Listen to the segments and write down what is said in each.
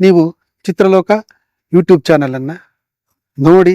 ನೀವು ಚಿತ್ರಲೋಕ ಯೂಟ್ಯೂಬ್ ಚಾನಲನ್ನು ನೋಡಿ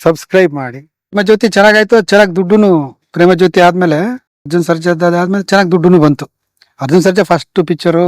ಸಬ್ಸ್ಕ್ರೈಬ್ ಮಾಡಿ. ಪ್ರೇಮ ಜ್ಯೋತಿ ಚೆನ್ನಾಗಾಯ್ತು, ಚೆನ್ನಾಗಿ ದುಡ್ಡು ಪ್ರೇಮ ಜ್ಯೋತಿ ಆದಮೇಲೆ, ಅರ್ಜುನ್ ಸರ್ಜಾ ಆದಮೇಲೆ ಚೆನ್ನಾಗಿ ದುಡ್ಡು ಬಂತು. ಅರ್ಜುನ್ ಸರ್ಜಾ ಫಸ್ಟ್ ಪಿಕ್ಚರು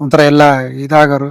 ಒಂಥರ ಎಲ್ಲ ಇದಾಗೋರು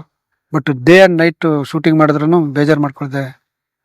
but day and night shooting ಮಾಡಿದ್ರು ಬೇಜಾರು ಮಾಡ್ಕೊಳ್ದೆ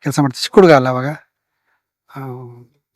ಕೆಲಸ ಮಾಡ್ತೀವಿ ಚಿಕ್ಕ ಹುಡುಗ ಅಲ್ಲ ಅವಾಗ.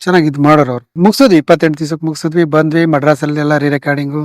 ಚೆನ್ನಾಗಿ ಇದು ಮಾಡೋರು ಅವ್ರು. ಮುಗಿಸಿದ್ವಿ, ಇಪ್ಪತ್ತೆಂಟು ದಿವ್ಸಕ್ಕೆ ಮುಗಿಸಿದ್ವಿ, ಬಂದ್ವಿ ಮಡ್ರಾಸಲ್ಲಿ ಎಲ್ಲ ರೀ ರೆಕಾರ್ಡಿಂಗು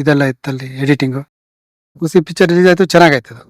ಇದೆಲ್ಲ ಇತ್ತಲ್ಲಿ ಎಡಿಟಿಂಗು ಮುಗಿಸಿ ಪಿಕ್ಚರ್ ರಿಲೀಸ್ ಆಯಿತು, ಚೆನ್ನಾಗಾಯ್ತು ಅದು.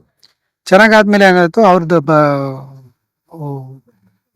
ಚೆನ್ನಾಗಾದ್ಮೇಲೆ ಏನಾಯ್ತು, ಅವ್ರದ್ದು ಬ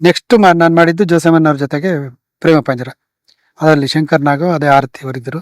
ನೆಕ್ಸ್ಟ್ ನಾನು ಮಾಡಿದ್ದು ಜೋಸೆಮನ್ ಅವ್ರ ಜೊತೆಗೆ ಪ್ರೇಮ ಪಂಜರ. ಅದರಲ್ಲಿ ಶಂಕರ್ ನಾಗು, ಅದೇ ಆರತಿ ಅವರಿದ್ದರು.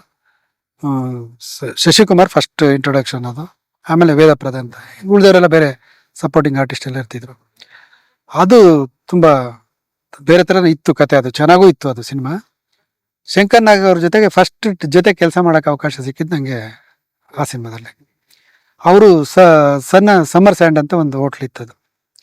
ಶಶಿಕುಮಾರ್ ಫಸ್ಟ್ ಇಂಟ್ರೊಡಕ್ಷನ್ ಅದು. ಆಮೇಲೆ ವೇದಪ್ರದ ಅಂತ. ಉಳಿದವರೆಲ್ಲ ಬೇರೆ ಸಪೋರ್ಟಿಂಗ್ ಆರ್ಟಿಸ್ಟ್ ಎಲ್ಲ ಇರ್ತಿದ್ರು. ಅದು ತುಂಬ, ಬೇರೆ ಥರ ಇತ್ತು ಕತೆ ಅದು. ಚೆನ್ನಾಗೂ ಇತ್ತು ಅದು ಸಿನಿಮಾ. ಶಂಕರ್ ನಾಗ್ ಅವ್ರ ಜೊತೆಗೆ ಫಸ್ಟ್ ಜೊತೆ ಕೆಲಸ ಮಾಡೋಕೆ ಅವಕಾಶ ಸಿಕ್ಕಿದ್ದು ನನಗೆ ಆ ಸಿನಿಮಾದಲ್ಲಿ. ಅವರು ಸ, ಸಣ್ಣ ಸಮ್ಮರ್ ಸ್ಯಾಂಡ್ ಅಂತ ಒಂದು ಹೋಟ್ಲ್ ಇತ್ತದು.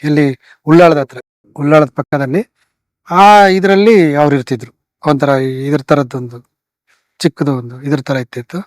ಇಲ್ಲಿ ಉಳ್ಳಾಳದ ಹತ್ರ, ಉಳ್ಳಾಳದ ಪಕ್ಕದಲ್ಲಿ. ಆ ಇದರಲ್ಲಿ ಅವ್ರು ಇರ್ತಿದ್ರು. ಒಂಥರ ಇದ್ರ ಥರದ್ದೊಂದು, ಚಿಕ್ಕದು ಒಂದು ಇದ್ರ ಥರ ಇತ್ತಿತ್ತು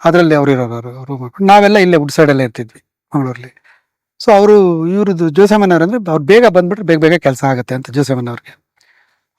ಅದರಲ್ಲಿ ಅವ್ರು ಇರೋರು ರೂಮ್ ಹಾಕೊಂಡು. ನಾವೆಲ್ಲ ಇಲ್ಲೇ ವುಡ್ ಸೈಡಲ್ಲೇ ಇರ್ತಿದ್ವಿ ಮಂಗಳೂರಲ್ಲಿ. ಸೊ ಅವರು ಇವ್ರದ್ದು ಜೋಸೆಮನ್ ಅಂದರೆ ಅವ್ರು ಬೇಗ ಬಂದ್ಬಿಟ್ರೆ ಬೇಗ ಬೇಗ ಕೆಲಸ ಆಗುತ್ತೆ ಅಂತ ಜೋಸೆಮನ್ ಅವ್ರಿಗೆ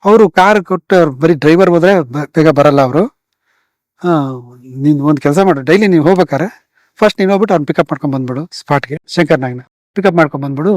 ಅವರು ಕಾರ್ ಕೊಟ್ಟು ಅವ್ರು ಬರೀ ಡ್ರೈವರ್ ಹೋದ್ರೆ ಬೇಗ ಬರಲ್ಲ ಅವರು. ನೀನು ಒಂದು ಕೆಲಸ ಮಾಡು. ಡೈಲಿ ನೀವು ಹೋಗ್ಬೇಕಾರೆ ಫಸ್ಟ್ ನೀನು ಹೋಗ್ಬಿಟ್ಟು ಅವ್ನು ಪಿಕಪ್ ಮಾಡ್ಕೊಂಡು ಬಂದ್ಬಿಡು ಸ್ಪಾಟ್ಗೆ ಶಂಕರ್ ನಾಗ್ನ ಪಿಕಪ್ ಮಾಡ್ಕೊಂಡು ಬಂದ್ಬಿಡು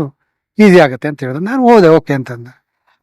ಈಸಿ ಆಗುತ್ತೆ ಅಂತ ಹೇಳಿದ್ರು. ನಾನು ಹೋದೆ ಓಕೆ ಅಂತಂದ.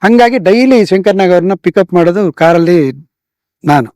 ಹಂಗಾಗಿ ಡೈಲಿ ಶಂಕರ್ ನಾಗ್ ಅವ್ರನ್ನ ಪಿಕಪ್ ಮಾಡೋದು ಕಾರಲ್ಲಿ ನಾನು.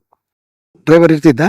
ಡ್ರೈವರ್ ಇರ್ತಿದ್ದ,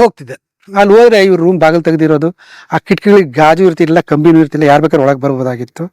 ಹೋಗ್ತಿದ್ದೆ. ಅಲ್ಲಿ ಹೋದ್ರೆ ಇವ್ರು ರೂಮ್ ಬಾಗಿಲು ತೆಗೆದಿರೋದು, ಆ ಕಿಟಕಿಗಳಿಗೆ ಗಾಜು ಇರ್ತಿಲ್ಲ ಕಂಬಿನೂ ಇರ್ತಿಲ್ಲ, ಯಾರು ಬೇಕಾದ್ರೆ ಒಳಗೆ ಬರ್ಬೋದಾಗಿತ್ತು.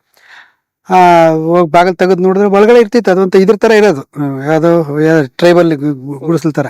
ಹೋಗಿ ಬಾಗಿಲು ತೆಗೆದು ನೋಡಿದ್ರೆ ಒಳಗಡೆ ಇರ್ತಿತ್ತು ಅದಂತ ಇದ್ರ ಥರ ಇರೋದು. ಯಾವುದೋ, ಯಾವ್ದೋ ಟ್ರೈಬಲ್ ಗುಡಿಸಲ್ ಥರ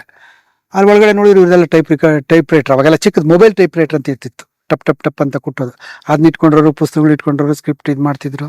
ಅಲ್ಲಿ ಒಳಗಡೆ ನೋಡಿದ್ರು ಇವ್ರದೆಲ್ಲ ಟೈಪ್ ಟೈಪ್ ರೈಟರ್ ಅವಾಗೆಲ್ಲ ಚಿಕ್ಕದು ಮೊಬೈಲ್ ಟೈಪ್ ರೈಟರ್ ಅಂತ ಇರ್ತಿತ್ತು. ಟಪ್ ಟಪ್ ಟಪ್ ಅಂತ ಕೊಟ್ಟೋದು. ಅದನ್ನ ಇಟ್ಕೊಂಡ್ರು, ಪುಸ್ತಕಗಳು ಇಟ್ಕೊಂಡ್ರು ಸ್ಕ್ರಿಪ್ಟ್ ಇದು ಮಾಡ್ತಿದ್ರು.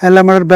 ಎಲ್ಲ ಮಾಡೋರು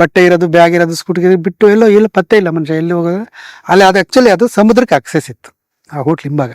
ಬಟ್ಟೆ ಇರೋದು ಬ್ಯಾಗ್ ಇರೋದು ಸ್ಕೂಟಿ ಬಿಟ್ಟು ಎಲ್ಲೋ, ಎಲ್ಲ ಪತ್ತೆ ಇಲ್ಲ ಮನುಷ್ಯ. ಎಲ್ಲಿ ಹೋಗೋದು? ಅಲ್ಲಿ ಅದು ಆ್ಯಕ್ಚುಲಿ ಅದು ಸಮುದ್ರಕ್ಕೆ ಆಕ್ಸೆಸ್ ಇತ್ತು. ಆ ಹೋಟ್ಲ್ ಹಿಂಭಾಗ.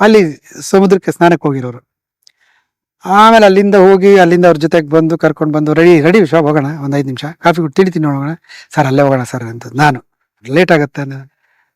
ಅಲ್ಲಿ ಸಮುದ್ರಕ್ಕೆ ಸ್ನಾನಕ್ಕೆ ಹೋಗಿರೋರು. ಆಮೇಲೆ ಅಲ್ಲಿಂದ ಹೋಗಿ, ಅಲ್ಲಿಂದ ಅವ್ರ ಜೊತೆಗೆ ಬಂದು ಕರ್ಕೊಂಡು ಬಂದು ರೆಡಿ ರೆಡಿ ಶಾಪ್ ಹೋಗೋಣ, ಒಂದು ಐದು ನಿಮಿಷ. ಕಾಫಿ ಕೊಟ್ಟು ತಿಳಿತೀನಿ ಹೋಗೋಣ. ಸರ್, ಅಲ್ಲೇ ಹೋಗೋಣ ಸರ್ ಅಂತ ನಾನು. ಲೇಟ್ ಆಗುತ್ತೆ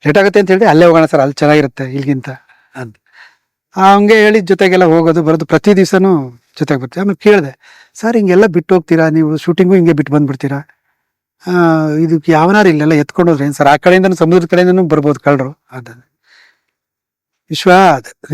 ಲೇಟ್ ಆಗುತ್ತೆ ಅಂತ ಹೇಳಿ ಅಲ್ಲೇ ಹೋಗೋಣ ಸರ್, ಅಲ್ಲಿ ಚೆನ್ನಾಗಿರುತ್ತೆ ಇಲ್ಲಿಗಿಂತ ಅಂತ. ಹಂಗೆ ಹೇಳಿ ಜೊತೆಗೆಲ್ಲ ಹೋಗೋದು, ಬರೋದು ಪ್ರತಿ ದಿವಸನೂ ಜೊತೆಗೆ ಬರ್ತೀವಿ. ಆಮೇಲೆ ಕೇಳಿದೆ, ಸರ್, ಹಿಂಗೆಲ್ಲ ಬಿಟ್ಟು ಹೋಗ್ತೀರಾ? ನೀವು ಶೂಟಿಂಗು ಹಿಂಗೆ ಬಿಟ್ಟು ಬಂದ್ಬಿಡ್ತೀರಾ? ಇದಕ್ಕೆ ಯಾವನಾರು ಇಲ್ಲೆಲ್ಲ ಎತ್ಕೊಂಡು ಏನು ಸರ್, ಆ ಕಡೆಯಿಂದ ಸಮುದ್ರದ ಕಡೆಯಿಂದನು ಬರ್ಬೋದು ಕಳ್ಳರು ಅದ ವಿಶ್ವ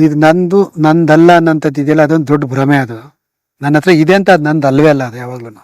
ಇದು ನಂದು, ನಂದಲ್ಲ ಅನ್ನಂಥದ್ದು ಇದೆಯಲ್ಲ, ಅದೊಂದು ದೊಡ್ಡ ಭ್ರಮೆ ಅದು. ನನ್ನ ಹತ್ರ ಇದೆ ಅಂತ ಅದು ನಂದು ಅಲ್ಲವೇ ಅಲ್ಲ ಅದು ಯಾವಾಗಲೂ.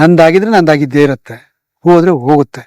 ನಂದಾಗಿದ್ರೆ ನಂದಾಗಿದ್ದೇ ಇರುತ್ತೆ. ಹೋದ್ರೆ ಹೋಗುತ್ತೆ.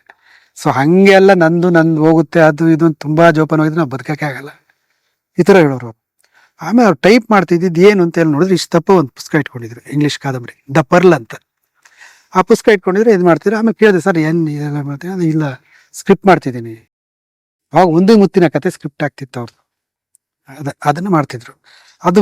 ಸೊ ಹಂಗೆ ಎಲ್ಲ ನಂದು ನಂದು ಹೋಗುತ್ತೆ, ಅದು ಇದು ತುಂಬಾ ಜೋಪಾನ ಹೋಗಿದ್ರೆ ನಾವು ಬದುಕಕ್ಕೆ ಆಗಲ್ಲ. ಈ ಥರ ಹೇಳೋರು. ಆಮೇಲೆ ಅವ್ರು ಟೈಪ್ ಮಾಡ್ತಿದ್ದಿದ್ದು ಏನು ಅಂತ ಹೇಳಿ ನೋಡಿದ್ರೆ ಇಷ್ಟು ತಪ್ಪ ಒಂದು ಪುಸ್ತಕ ಇಟ್ಕೊಂಡಿದ್ರು ಇಂಗ್ಲಿಷ್ ಕಾದಂಬರಿ ದ ಪರ್ಲ್ ಅಂತ. ಆ ಪುಸ್ತಕ ಇಟ್ಕೊಂಡಿದ್ರೆ ಇದು ಮಾಡ್ತಿದ್ರು, ಆಮೇಲೆ ಕೇಳಿದೆ, ಸರ್, ಏನು ಮಾಡ್ತೀನಿ ಇಲ್ಲ ಸ್ಕ್ರಿಪ್ಟ್ ಮಾಡ್ತಿದ್ದೀನಿ. ಅವಾಗ ಒಂದೇ ಮುತ್ತಿನ ಕತೆ ಸ್ಕ್ರಿಪ್ಟ್ ಆಗ್ತಿತ್ತು ಅವ್ರದ್ದು ಅದ, ಅದನ್ನು ಮಾಡ್ತಿದ್ರು. ಅದು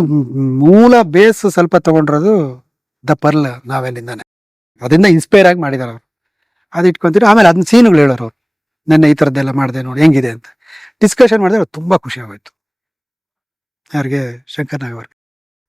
ಮೂಲ ಬೇಸ್ ಸ್ವಲ್ಪ ತಗೊಂಡಿರೋದು ದ ಪರ್ಲ್ ನಾವೆಲ್ಲಿಂದಾನೆ. ಅದರಿಂದ ಇನ್ಸ್ಪೈರ್ ಆಗಿ ಮಾಡಿದಾರೆ ಅವರು. ಅದು ಇಟ್ಕೊಂತೀರಿ ಆಮೇಲೆ ಅದನ್ನ ಸೀನುಗಳು ಹೇಳೋರು ಅವ್ರು. ನನ್ನ ಈ ಥರದ್ದೆಲ್ಲ ಮಾಡಿದೆ ನೋಡಿ, ಹೆಂಗಿದೆ ಅಂತ. ಡಿಸ್ಕಷನ್ ಮಾಡಿದ್ರೆ ತುಂಬ ಖುಷಿ ಆಗೋಯ್ತು. ಯಾರಿಗೆ? ಶಂಕರ್ ನಾಗ್ ಅವ್ರಿಗೆ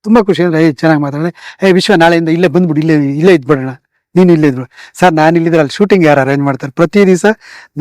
ತುಂಬಾ ಖುಷಿ ಅಂದ್ರೆ ಏ ಚೆನ್ನಾಗಿ ಮಾತಾಡಿದೆ. ಏ ವಿಶ್ವ, ನಾಳೆಯಿಂದ ಇಲ್ಲೇ ಬಂದ್ಬಿಡು, ಇಲ್ಲೇ ಇಲ್ಲೇ ಇದ್ಬಿಡೋಣ. ನೀನು ಇಲ್ಲೇ ಇದ್ಬಿಡು. ಸರ್, ನಾನು ಇಲ್ಲಿದ್ರೆ ಅಲ್ಲಿ ಶೂಟಿಂಗ್ ಯಾರು ಅರೇಂಜ್ ಮಾಡ್ತಾರೆ? ಪ್ರತಿ ದಿವಸ,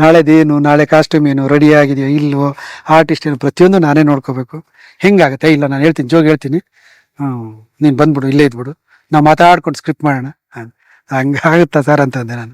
ನಾಳೆದೇನು, ನಾಳೆ ಕಾಸ್ಟ್ಯೂಮ್ ಏನು ರೆಡಿ ಆಗಿದೆಯೋ, ಇಲ್ವೋ ಆರ್ಟಿಸ್ಟ್ ಏನು, ಪ್ರತಿಯೊಂದು ನಾನೇ ನೋಡ್ಕೋಬೇಕು. ಹೆಂಗಾಗುತ್ತೆ? ಇಲ್ಲ, ನಾನು ಹೇಳ್ತೀನಿ, ಜೋಗ ಹೇಳ್ತೀನಿ. ನೀನು ಬಂದ್ಬಿಡು, ಇಲ್ಲೇ ಇದ್ಬಿಡು. ನಾವು ಮಾತಾಡ್ಕೊಂಡು ಸ್ಕ್ರಿಪ್ಟ್ ಮಾಡೋಣ. ಹಂಗೆ ಹಂಗಾಗುತ್ತಾ ಸರ್ ಅಂತಂದೆ ನಾನು.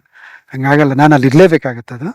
ಹಂಗಾಗಲ್ಲ, ನಾನು ಅಲ್ಲಿ ಇರಲೇಬೇಕಾಗತ್ತೆ ಅದು.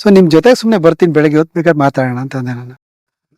ಸೊ ನಿಮ್ಮ ಜೊತೆ ಸುಮ್ಮನೆ ಬರ್ತೀನಿ, ಬೆಳಗ್ಗೆ ಹೊತ್ತು ಬೇಕಾದ್ರೆ ಮಾತಾಡೋಣ ಅಂತಂದೆ ನಾನು.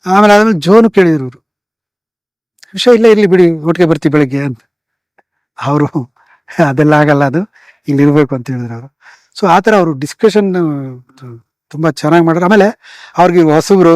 ಆಮೇಲೆ ಆದ್ಮೇಲೆ ಜೋನು ಕೇಳಿದ್ರು ಅವರು ವಿಷಯ ಇಲ್ಲ ಇರಲಿ ಬಿಡಿ, ಒಟ್ಟಿಗೆ ಬರ್ತೀವಿ ಬೆಳಗ್ಗೆ ಅಂತ. ಅವರು, ಅದೆಲ್ಲ ಆಗಲ್ಲ ಅದು, ಇಲ್ಲಿ ಇರಬೇಕು ಅಂತ ಹೇಳಿದ್ರು ಅವರು. ಸೊ ಆ ಥರ ಅವರು ಡಿಸ್ಕಷನ್ ತುಂಬ ಚೆನ್ನಾಗಿ ಮಾಡಿದ್ರು. ಆಮೇಲೆ ಅವ್ರಿಗೆ ಹೊಸಬ್ರು,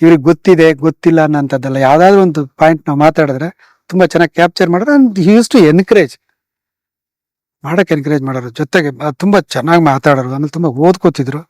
ಇವ್ರಿಗೆ ಗೊತ್ತಿದೆ, ಗೊತ್ತಿಲ್ಲ ಅನ್ನೋಂಥದ್ದೆಲ್ಲ ಯಾವುದಾದ್ರೂ ಒಂದು ಪಾಯಿಂಟ್ ನಾವು ಮಾತಾಡಿದ್ರೆ ತುಂಬ ಚೆನ್ನಾಗಿ ಕ್ಯಾಪ್ಚರ್ ಮಾಡಿದ್ರೆ ಅಂಡ್ ಯೂಸ್ ಟು ಎನ್ಕರೇಜ್ ಮಾಡಕ್ಕೆ ಎನ್ಕರೇಜ್ ಮಾಡೋರು, ಜೊತೆಗೆ ತುಂಬ ಚೆನ್ನಾಗಿ ಮಾತಾಡೋರು, ಆಮೇಲೆ ತುಂಬ ಓದ್ಕೋತಿದ್ರು.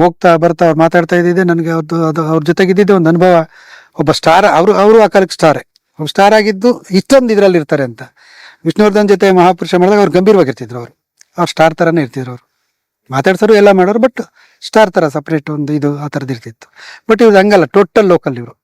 ಹೋಗ್ತಾ ಬರ್ತಾ ಅವ್ರು ಮಾತಾಡ್ತಾ ಇದ್ದಿದ್ದೆ ನನಗೆ ಅವ್ರದ್ದು ಅದು ಅವ್ರ ಜೊತೆಗೆ ಇದ್ದಿದ್ದೆ ಒಂದು ಅನುಭವ. ಒಬ್ಬ ಸ್ಟಾರ್ ಅವರು ಅವರು ಆ ಕಾಲಕ್ಕೆ ಸ್ಟಾರೆ ಒಬ್ಬ ಸ್ಟಾರ್ ಆಗಿದ್ದು ಇಷ್ಟೊಂದು ಇದರಲ್ಲಿ ಇರ್ತಾರೆ ಅಂತ. ವಿಷ್ಣುವರ್ಧನ್ ಜೊತೆ ಮಹಾಪುರುಷ ಮಾಡಿದಾಗ ಅವ್ರು ಗಂಭೀರವಾಗಿರ್ತಿದ್ರು ಅವರು. ಅವ್ರು ಸ್ಟಾರ್ ಥರನೇ ಇರ್ತಿದ್ರು ಅವರು. ಮಾತಾಡ್ಸೋರು ಎಲ್ಲ ಮಾಡೋರು ಬಟ್ ಸ್ಟಾರ್ ಥರ ಸಪ್ರೇಟ್ ಒಂದು ಇದು ಆ ಥರದ್ದು ಇರ್ತಿತ್ತು. ಬಟ್ ಇವ್ರು ಹಂಗಲ್ಲ ಟೋಟಲ್ ಲೋಕಲ್ ಇವರು.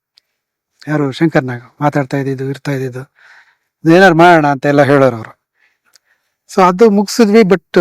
ಯಾರು ಶಂಕರ್ನಾಗ ಮಾತಾಡ್ತಾ ಇದ್ದಿದ್ದು, ಇರ್ತಾ ಇದ್ದಿದ್ದು. ಏನಾರು ಮಾಡೋಣ ಅಂತ ಎಲ್ಲ ಹೇಳೋರು ಅವರು. ಸೊ ಅದು ಮುಗಿಸಿದ್ವಿ ಬಟ್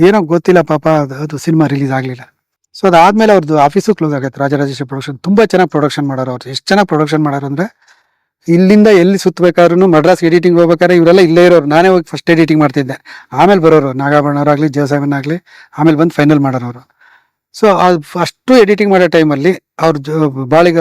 ಏನೋ ಗೊತ್ತಿಲ್ಲ ಪಾಪ, ಅದು- ಅದು ಸಿನಿಮಾ ರಿಲೀಸ್ ಆಗಲಿಲ್ಲ. ಸೊ ಅದಾದ್ಮೇಲೆ ಅವ್ರದ್ದು ಆಫೀಸು ಕ್ಲೋಸ್ ಆಗುತ್ತೆ, ರಾಜರಾಜೇಶ್ವರಿ ಪ್ರೊಡಕ್ಷನ್ ತುಂಬ ಚೆನ್ನಾಗಿ ಪ್ರೊಡಕ್ಷನ್ ಮಾಡೋರು ಅವ್ರು. ಎಷ್ಟು ಚೆನ್ನಾಗಿ ಪ್ರೊಡಕ್ಷನ್ ಮಾಡೋರು ಅಂದರೆ, ಇಲ್ಲಿಂದ ಎಲ್ಲಿ ಸುತ್ತಬೇಕಾದ್ರೂ ಮಡ್ರಾಸ್ ಎಡಿಟಿಂಗ್ ಹೋಗ್ಬೇಕಾದ್ರೆ ಇವರೆಲ್ಲ ಇಲ್ಲೇ ಇರೋರು. ನಾನೇ ಹೋಗಿ ಫಸ್ಟ್ ಎಡಿಟಿಂಗ್ ಮಾಡ್ತಿದ್ದೆ. ಆಮೇಲೆ ಬರೋರು ನಾಗಾಭರಣವ್ರಾಗಲಿ ಜೋಸೆವನ್ ಆಗಲಿ ಆಮೇಲೆ ಬಂದು ಫೈನಲ್ ಮಾಡೋರು ಸೊ ಅದು ಅಷ್ಟು ಎಡಿಟಿಂಗ್ ಮಾಡೋ ಟೈಮಲ್ಲಿ ಅವ್ರ ಬಾಳಿಗ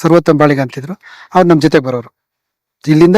ಸರ್ವೋತ್ತಮ ಬಾಳಿಗ ಅಂತಿದ್ರು. ಅವ್ರು ನಮ್ಮ ಜೊತೆಗೆ ಬರೋರು. ಇಲ್ಲಿಂದ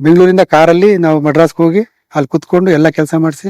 ಬೆಂಗಳೂರಿಂದ ಕಾರಲ್ಲಿ ನಾವು ಮಡ್ರಾಸ್ಗೆ ಹೋಗಿ ಅಲ್ಲಿ ಕುತ್ಕೊಂಡು ಎಲ್ಲ ಕೆಲಸ ಮಾಡಿಸಿ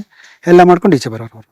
ಎಲ್ಲ ಮಾಡ್ಕೊಂಡು ಈಚೆ ಬರೋರು ಅವರು.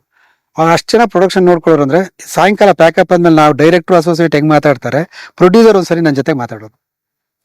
ಅವ್ರು ಅಷ್ಟು ಜನ ಪ್ರೊಡಕ್ಷನ್ ನೋಡ್ಕೊಳ್ಳೋರು ಅಂದರೆ ಸಾಯಂಕಾಲ ಪ್ಯಾಕಪ್ ಅಂದಮೇಲೆ ನಾವು ಡೈರೆಕ್ಟ್ರು ಅಸೋಸಿಯೇಟ್ ಹೆಂಗೆ ಮಾತಾಡ್ತಾರೆ ಪ್ರೊಡ್ಯೂಸರ್ ಒಂದ್ಸರಿ ನನ್ನ ಜೊತೆಗೆ ಮಾತಾಡೋರು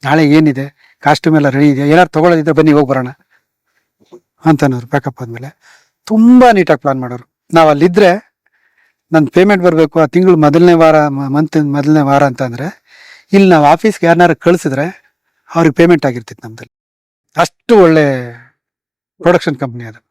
ನಾಳೆ ಏನಿದೆ ಕಾಸ್ಟ್ಯೂಮ್ ಎಲ್ಲ ರೆಡಿ ಇದೆ ಏನಾರು ತೊಗೊಳೋದಿದ್ರೆ ಬನ್ನಿ, ಹೋಗಿ ಬರೋಣ ಅಂತನೋರು ಪ್ಯಾಕಪ್ ಆದ್ಮೇಲೆ. ತುಂಬ ನೀಟಾಗಿ ಪ್ಲಾನ್ ಮಾಡೋರು. ನಾವು ಅಲ್ಲಿದ್ದರೆ ನನ್ನ ಪೇಮೆಂಟ್ ಬರಬೇಕು, ಆ ತಿಂಗಳು ಮೊದಲನೇ ವಾರ ಮಂತ್ ಮೊದಲನೇ ವಾರ ಅಂತಂದರೆ ಇಲ್ಲಿ ನಾವು ಆಫೀಸ್ಗೆ ಯಾರನ್ನಾರು ಕಳಿಸಿದ್ರೆ ಅವ್ರಿಗೆ ಪೇಮೆಂಟ್ ಆಗಿರ್ತಿತ್ತು ನಮ್ಮದಲ್ಲಿ ಅಷ್ಟು ಒಳ್ಳೆ ಪ್ರೊಡಕ್ಷನ್ ಕಂಪ್ನಿ ಅದು.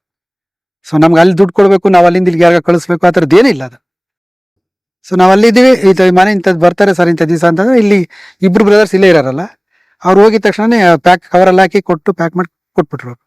ಸೊ ನಮ್ಗೆ ಅಲ್ಲಿ ದುಡ್ಡು ಕೊಡಬೇಕು, ನಾವು ಅಲ್ಲಿಂದ ಇಲ್ಲಿಗೆ ಯಾವಾಗ ಕಳಿಸ್ಬೇಕು, ಆ ಥರದ್ದು ಏನಿಲ್ಲ ಅದು. ಸೊ ನಾವು ಅಲ್ಲಿದ್ದೀವಿ ಈ ಮನೆ ಇಂಥದ್ದು ಬರ್ತಾರೆ ಸರ್ ಇಂಥ ದಿವಸ ಅಂತಂದ್ರೆ ಇಲ್ಲಿ ಇಬ್ಬರು ಬ್ರದರ್ಸ್ ಇಲ್ಲೇ ಇರೋರಲ್ಲ. ಅವ್ರು ಹೋಗಿದ ತಕ್ಷಣನೇ ಪ್ಯಾಕ್ ಕವರಲ್ಲಿ ಹಾಕಿ ಕೊಟ್ಟು ಪ್ಯಾಕ್ ಮಾಡಿ ಕೊಟ್ಬಿಟ್ರು ಅವರು.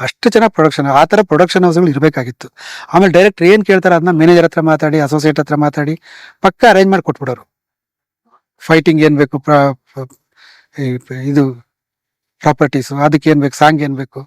ಅಷ್ಟು ಚೆನ್ನಾಗಿ ಪ್ರೊಡಕ್ಷನ್ ಆ ಥರ ಪ್ರೊಡಕ್ಷನ್ ಹೌಸ್ಗಳು ಇರಬೇಕಾಗಿತ್ತು. ಆಮೇಲೆ ಡೈರೆಕ್ಟ್ ಏನು ಕೇಳ್ತಾರೆ ಅದನ್ನ ಮ್ಯಾನೇಜರ್ ಹತ್ರ ಮಾತಾಡಿ ಅಸೋಸಿಯೇಟ್ ಹತ್ರ ಮಾತಾಡಿ, ಪಕ್ಕ ಅರೇಂಜ್ ಮಾಡಿ ಕೊಟ್ಬಿಡೋರು. ಫೈಟಿಂಗ್ ಏನು ಬೇಕು, ಪ್ರ- ಇದು ಪ್ರಾಪರ್ಟೀಸು ಅದಕ್ಕೆ ಏನು ಬೇಕು, ಸಾಂಗ್ ಏನು ಬೇಕು,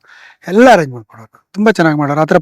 ಎಲ್ಲ ಅರೇಂಜ್ ಮಾಡ್ಕೊಡೋರು. ತುಂಬ ಚೆನ್ನಾಗಿ ಮಾಡೋರು. ಆ ಥರ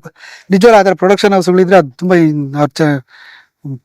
ನಿಜವಾದ ಆ ಥರ ಪ್ರೊಡಕ್ಷನ್ ಹೌಸ್ಗಳಿದ್ರೆ ಅದು ತುಂಬ ಅವ್ರ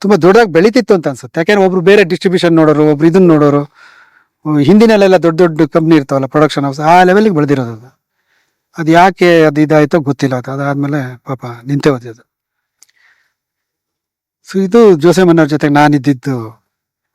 ತುಂಬಾ ದೊಡ್ಡದಾಗಿ ಬೆಳೀತಿತ್ತು ಅಂತ ಅನ್ಸುತ್ತೆ. ಯಾಕೆಂದ್ರೆ ಒಬ್ರು ಬೇರೆ ಡಿಸ್ಟ್ರಿಬ್ಯೂಷನ್ ನೋಡೋರು, ಒಬ್ರು ಇದನ್ನ ನೋಡೋರು ಹಿಂದಿನಲ್ಲೆಲ್ಲ ದೊಡ್ಡ ದೊಡ್ಡ ಕಂಪ್ನಿ ಇರ್ತಾವಲ್ಲ ಪ್ರೊಡಕ್ಷನ್ ಹೌಸ್ ಆ ಲೆವೆಲ್ಗೆ ಬೆಳೆದಿರೋದು ಅದು. ಅದು ಯಾಕೆ ಅದು ಇದಾಯಿತೋ ಗೊತ್ತಿಲ್ಲ ಅದು. ಅದಾದಮೇಲೆ ಪಾಪ ನಿಂತೆ ಹೋದದು ಸೊ ಇದು ಜೋಸೆಮನ್ನವ್ರ ಜೊತೆಗೆ ನಾನಿದ್ದಿದ್ದು.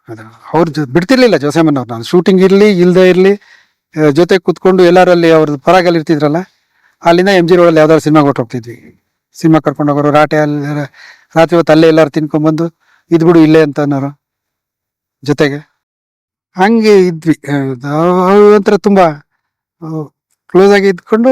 ಅದು ಅವ್ರ ಜೊ ಬಿಡ್ತಿರ್ಲಿಲ್ಲ ಜೋಸೆಮನ್ನವ್ರು ನಾನು. ಶೂಟಿಂಗ್ ಇರಲಿ ಇಲ್ಲದೆ ಇರಲಿ ಜೊತೆ ಕುತ್ಕೊಂಡು ಎಲ್ಲರಲ್ಲಿ ಅವ್ರದ್ದು ಪರಾಗಲ್ಲಿ ಇರ್ತಿದ್ರಲ್ಲ, ಅಲ್ಲಿಂದ ಎಂ ಜಿ ರೋಡಲ್ಲಿ ಯಾವ್ದಾದ್ರು ಸಿನಿಮಾಗೆ ಹೊಟ್ಟು ಹೋಗ್ತಿದ್ವಿ. ಸಿನಿಮಾ ಕರ್ಕೊಂಡು ಹೋಗೋರು ರಾಟೆ ಅಲ್ಲಿ, ರಾತ್ರಿ ಹೊತ್ತು ಅಲ್ಲೇ ಎಲ್ಲಾರು ತಿನ್ಕೊಂಡ್ಬಂದು ಇದ್ಬಿಡು ಇಲ್ಲೇ ಅಂತ ಅನ್ನೋರು ಜೊತೆಗೆ. ಹಂಗೆ ಇದ್ವಿ. ಒಂಥರ ತುಂಬ ಕ್ಲೋಸ್ ಆಗಿ ಇದ್ಕೊಂಡು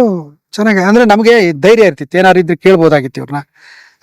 ಚೆನ್ನಾಗಿ, ಅಂದ್ರೆ ನಮಗೆ ಧೈರ್ಯ ಇರ್ತಿತ್ತು. ಏನಾರು ಇದ್ರೆ ಕೇಳ್ಬೋದಾಗಿತ್ತು ಇವ್ರನ್ನ.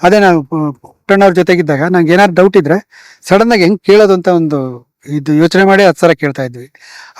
ಅದೇ ಪು- ಪುಟ್ಟಣ್ಣವ್ರ ಜೊತೆಗಿದ್ದಾಗ ನಂಗೆ ಏನಾದ್ರು ಡೌಟ್ ಇದ್ರೆ ಸಡನ್ ಆಗಿ ಹೆಂಗ್ ಕೇಳೋದು ಅಂತ ಒಂದು ಇದು ಯೋಚನೆ ಮಾಡಿ ಹತ್ತು ಸಲ ಕೇಳ್ತಾ ಇದ್ವಿ.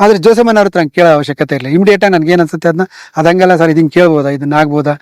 ಆದ್ರೆ ಅವ್ರ ಹತ್ರ ನಂಗೆ ಕೇಳೋ ಅವಶ್ಯಕತೆ ಇಲ್ಲ. ಇಮಿಡಿಯೇಟ್ ಆಗಿ ನನ್ಗೆ ಏನ್ ಅನ್ಸುತ್ತೆ ಅದನ್ನ ಅದಂಗಲ್ಲ ಸರ್ ಇದನ್ನ ಕೇಳ್ಬೋದಾ? ಇದನ್ನ ಆಗ್ಬೋದಾ?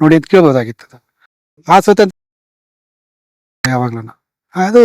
ನೋಡಿ ಅಂತ ಕೇಳ್ಬೋದಾಗಿತ್ತು. ಆ ಸ್ವತಂತ್ರ ಯಾವಾಗ್ಲೂ. ಅದು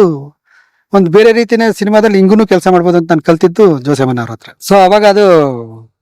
ಒಂದು ಬೇರೆ ರೀತಿನೇ ಸಿನಿಮಾದಲ್ಲಿ ಹಿಂಗೂ ಕೆಲಸ ಮಾಡ್ಬೋದು ಅಂತ ನಾನು ಕಲ್ತಿದ್ದು ಜೋಸೆಮನ್ ಅವ್ರ ಹತ್ರ. ಸೊ ಅವಾಗ ಅದು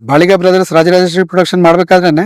ಬಾಳಿಗ ಬ್ರದರ್ಸ್ ರಾಜರಾಜೇಶ್ವರಿ ಪ್ರೊಡಕ್ಷನ್ ಮಾಡ್ಬೇಕಾದ್ರೆ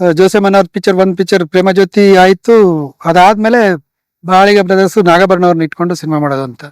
ಜೋಸೆಮನ್ ಅವ್ರ ಪಿಕ್ಚರ್ ಒಂದು ಪಿಕ್ಚರ್ ಪ್ರೇಮ ಜ್ಯೋತಿ ಆಯ್ತು. ಅದಾದ್ಮೇಲೆ ಬಾಳಿಗ ಬ್ರದರ್ಸ್ ನಾಗಭರಣ ಅವ್ರನ್ನ ಇಟ್ಕೊಂಡು ಸಿನಿಮಾ ಮಾಡೋದು ಅಂತ.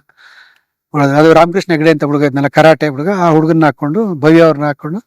ಅದು ರಾಮಕೃಷ್ಣ ಹೆಗಡೆ ಅಂತ ಹುಡುಗ ಇದ್ನಲ್ಲ, ಕರಾಟೆ ಹುಡುಗ, ಆ ಹುಡುಗನ್ನ ಹಾಕೊಂಡು ಭವ್ಯ ಅವ್ರನ್ನ ಹಾಕೊಂಡು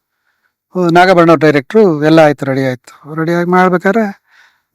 ನಾಗಬಣ್ಣ ಡೈರೆಕ್ಟ್ರು ಎಲ್ಲ ಆಯ್ತು ರೆಡಿ ಆಯ್ತು. ರೆಡಿ ಆಗಿ ಮಾಡ್ಬೇಕಾದ್ರೆ,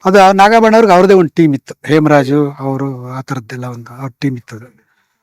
ಅದು ಆ ನಾಗಭರಣ ಅವ್ರಿಗೆ ಅವ್ರದೇ ಒಂದು ಟೀಮ್ ಇತ್ತು. ಹೇಮರಾಜು ಅವರು ಆ ಥರದ್ದೆಲ್ಲ ಒಂದು, ಅವ್ರ ಟೀಮ್ ಇತ್ತು ಅದು.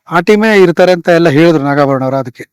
ಆ ಟೀಮೇ ಇರ್ತಾರೆ ಅಂತ ಎಲ್ಲ ಹೇಳಿದ್ರು ನಾಗಬಣ್ಣವ್ರು ಅದಕ್ಕೆ.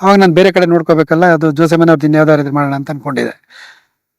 ಅವಾಗ ನಾನು ಬೇರೆ ಕಡೆ ನೋಡ್ಕೋಬೇಕಲ್ಲ, ಅದು ಜೋಸೆಮನ್ ಅವ್ರದ್ದು ಇನ್ಯಾವ್ದಾರು ಇದು ಮಾಡೋಣ ಅಂತ ಅನ್ಕೊಂಡಿದೆ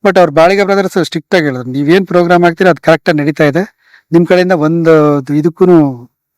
ಬಟ್ ಅವ್ರು ಬಾಳಿಗೆ ಬ್ರದರ್ಸ್ ಸ್ಟ್ರಿಕ್ಟ್ ಆಗಿ ಹೇಳಿದ್ರು ನೀವೇನು ಪ್ರೋಗ್ರಾಮ್ ಆಗ್ತೀರಾ ಅದು ಕರೆಕ್ಟಾಗಿ ನಡೀತಾ ಇದೆ. ನಿಮ್ಮ ಕಡೆಯಿಂದ ಒಂದು ಇದಕ್ಕೂ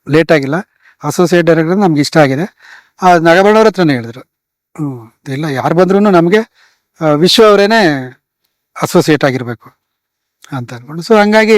ಲೇಟ್ ಆಗಿಲ್ಲ. ಅಸೋಸಿಯೇಟ್ ಡೈರೆಕ್ಟರ್ ನಮ್ಗೆ ಇಷ್ಟ ಆಗಿದೆ. ಆ ನಾಗಭರಣ ಅವ್ರ ಹತ್ರನೇ ಹೇಳಿದ್ರು. ಹ್ಞೂ ಇಲ್ಲ, ಯಾರು ಬಂದ್ರೂ ನಮಗೆ ವಿಶ್ವ ಅವರೇನೆ ಅಸೋಸಿಯೇಟ್ ಆಗಿರಬೇಕು ಅಂತ ಅನ್ಕೊಂಡು. ಸೊ ಹಂಗಾಗಿ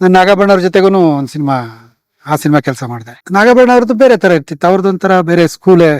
ನಾನು ನಾಗಬಣ್ಣವ್ರ ಜೊತೆಗೂ ಒಂದು ಸಿನಿಮಾ, ಆ ಸಿನಿಮಾ ಕೆಲಸ ಮಾಡಿದೆ. ನಾಗಬಣ್ಣ ಅವ್ರದ್ದು ಬೇರೆ ತರ ಇರ್ತಿತ್ತು. ಅವ್ರದ್ದು ಒಂಥರ ಬೇರೆ ಸ್ಕೂಲೇ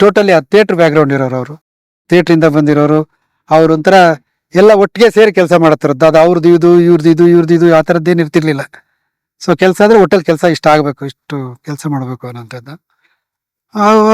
ಟೋಟಲಿ ಆ ಥಿಯೇಟರ್ ಬ್ಯಾಕ್ ಗ್ರೌಂಡ್ ಇರೋರು ಅವರು. ಥಿಯೇಟರ್ ಇಂದ ಬಂದಿರೋರು. ಅವ್ರ ಒಂಥರ ಎಲ್ಲ ಒಟ್ಟಿಗೆ ಸೇರಿ ಕೆಲಸ ಮಾಡತ್ತಿರೋದು. ಅದು ಅವ್ರದ್ದು ಇದು ಇವ್ರದ್ದು ಇದು ಇವ್ರದ್ದು ಇದು, ಆ ಥರದ್ದೇನು ಇರ್ತಿರ್ಲಿಲ್ಲ. ಸೊ ಕೆಲಸ ಆದರೆ ಒಟ್ಟಲ್ಲಿ ಕೆಲಸ ಇಷ್ಟ ಆಗಬೇಕು, ಇಷ್ಟು ಕೆಲಸ ಮಾಡಬೇಕು ಅನ್ನೋಂಥದ್ದು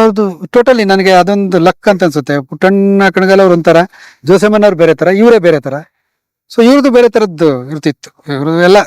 ಅದು ಟೋಟಲಿ ನನಗೆ ಅದೊಂದು ಲಕ್ ಅಂತ ಅನ್ಸುತ್ತೆ. ಪುಟ್ಟಣ್ಣ ಕಣಗಲ್ ಅವ್ರು ಒಂಥರ ಜೋಸೆಮನ್ ಅವ್ರು ಬೇರೆ ತರ ಇವರೇ ಬೇರೆ ತರ ಸೊ ಇವ್ರದ್ದು ಬೇರೆ ಥರದ್ದು ಇರ್ತಿತ್ತು. ಇವ್ರದ್ದು ಎಲ್ಲ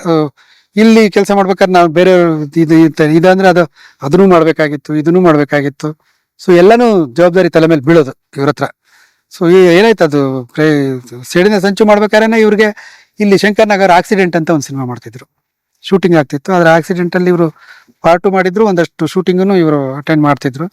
ಇಲ್ಲಿ ಕೆಲಸ ಮಾಡ್ಬೇಕಾದ್ರೆ ನಾವು ಬೇರೆ ಇದು ಇದಂದ್ರೆ ಅದು, ಅದನ್ನು ಮಾಡಬೇಕಾಗಿತ್ತು, ಇದನ್ನು ಮಾಡಬೇಕಾಗಿತ್ತು. ಸೊ ಎಲ್ಲನೂ ಜವಾಬ್ದಾರಿ ತಲೆ ಮೇಲೆ ಬೀಳೋದು ಇವ್ರ ಹತ್ರ. ಸೊ ಏನಾಯ್ತು ಅದು? ಸೇಡಿನ ಸಂಚು ಮಾಡ್ಬೇಕಾದ್ರೆ ಇವ್ರಿಗೆ, ಇಲ್ಲಿ ಶಂಕರ್ ನಗರ್ ಆಕ್ಸಿಡೆಂಟ್ ಅಂತ ಒಂದು ಸಿನಿಮಾ ಮಾಡ್ತಿದ್ರು. ಶೂಟಿಂಗ್ ಆಗ್ತಿತ್ತು. ಆದ್ರೆ ಆಕ್ಸಿಡೆಂಟ್ ಅಲ್ಲಿ ಇವರು ಪಾರ್ಟು ಮಾಡಿದ್ರು, ಒಂದಷ್ಟು ಶೂಟಿಂಗನ್ನು ಇವರು ಅಟೆಂಡ್ ಮಾಡ್ತಿದ್ರು.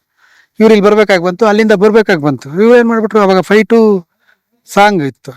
ಇವ್ರು ಇಲ್ಲಿ ಬರ್ಬೇಕಾಗಿ ಬಂತು, ಅಲ್ಲಿಂದ ಬರ್ಬೇಕಾಗಿ ಬಂತು. ಇವ್ರು ಏನ್ ಮಾಡ್ಬಿಟ್ರು, ಅವಾಗ ಫೈಟು ಸಾಂಗ್ ಇತ್ತು.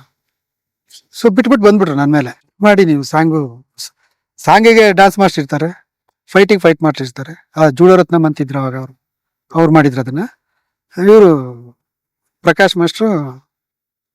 ಸೊ ಬಿಟ್ಬಿಟ್ಟು ಬಂದ್ಬಿಟ್ರು ನನ್ನ ಮೇಲೆ. ಮಾಡಿ ನೀವು ಸಾಂಗು ಸಾಂಗಿಗೆ ಡ್ಯಾನ್ಸ್ ಮಾಡ್ತಿರ್ತಾರೆ ಫೈಟಿಂಗ್ ಫೈಟ್ ಮಾಡ್ತಿರ್ತಾರೆ ಆ ಜೂಡರತ್ನಂ ಅಂತಿದ್ರು ಅವಾಗ ಅವರು. ಅವ್ರು ಮಾಡಿದ್ರು ಅದನ್ನ. ಇವರು Prakash master,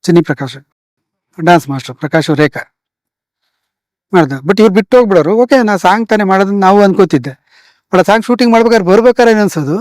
Chinni Prakash. Dance master, Prakash Rekha ಮಾಡ್ದೆ. ಬಟ್ ಇವ್ರು ಬಿಟ್ಟು ಹೋಗ್ಬಿಡೋರು. ಓಕೆ ನಾ ಸಾಂಗ್ ತಾನೇ ಮಾಡೋದನ್ನ ನಾವು ಅನ್ಕೋತಿದ್ದೆ. ಬಟ್ ಸಾಂಗ್ ಶೂಟಿಂಗ್ ಮಾಡ್ಬೇಕಾದ್ರೆ ಬರ್ಬೇಕಾರೆ ಏನು ಅನ್ಸೋದು?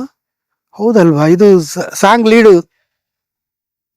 ಹೌದಲ್ವಾ? ಇದು ಸಾಂಗ್ ಲೀಡು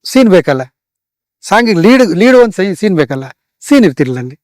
ಸೀನ್ ಬೇಕಲ್ಲ. ಸಾಂಗಿಗೆ ಲೀಡ್ ಲೀಡ್ ಒಂದು ಸೀನ್ ಬೇಕಲ್ಲ. ಸೀನ್ ಇರ್ತಿರ್ಲಿಲ್ಲ ಅಲ್ಲಿ.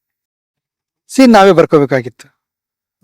ಸೀನ್ ನಾವೇ ಬರ್ಕೋಬೇಕಾಗಿತ್ತು.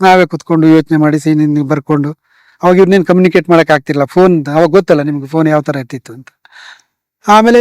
ನಾವೇ ಕುತ್ಕೊಂಡು ಯೋಚನೆ ಮಾಡಿ ಸೀನ್ ಬರ್ಕೊಂಡು. ಅವಾಗ ಇವ್ರನ್ನೇನು ಕಮ್ಯುನಿಕೇಟ್ ಮಾಡಕ್ ಆಗ್ತಿಲ್ಲ ಫೋನ್ ಅವಾಗ ಗೊತ್ತಲ್ಲ ನಿಮ್ಗೆ ಫೋನ್ ಯಾವ ತರ ಇರ್ತಿತ್ತು ಅಂತ. ಆಮೇಲೆ